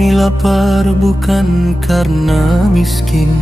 Kami lapar bukan karena miskin.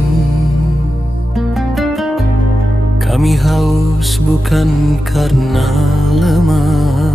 Kami haus bukan karena lemah.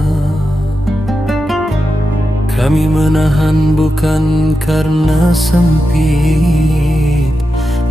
Kami menahan bukan karena sempit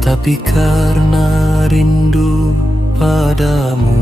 Tapi karena rindu padamu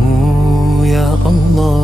ya Allah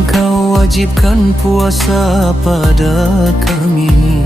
Engkau wajibkan puasa pada kami.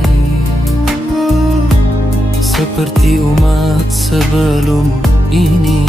Seperti umat sebelum ini.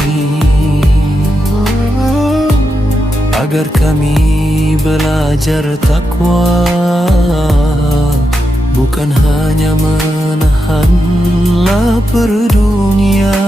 Agar kami belajar takwa. Bukan hanya menahan lapar dunia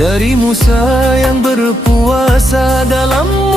dari Musa yang berpuasa dalam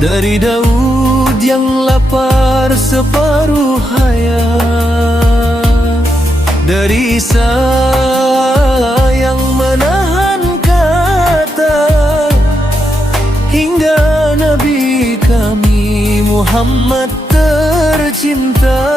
Dari Daud yang lapar separuh hayat Dari Isa yang menahan kata. Hingga Nabi kami Muhammad tercinta.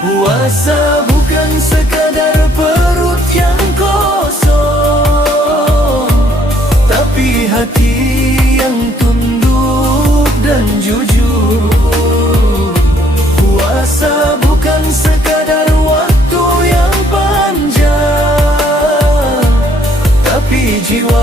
Puasa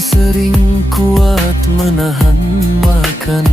sering kuat menahan makan.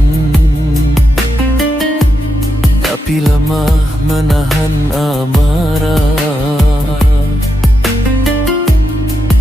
Tapi lemah menahan amarah.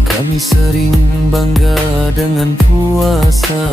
Kami sering bangga dengan puasa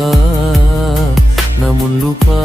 Namun lupa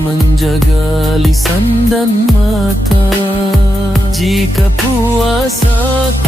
menjaga lisan dan mata. Jika puasaku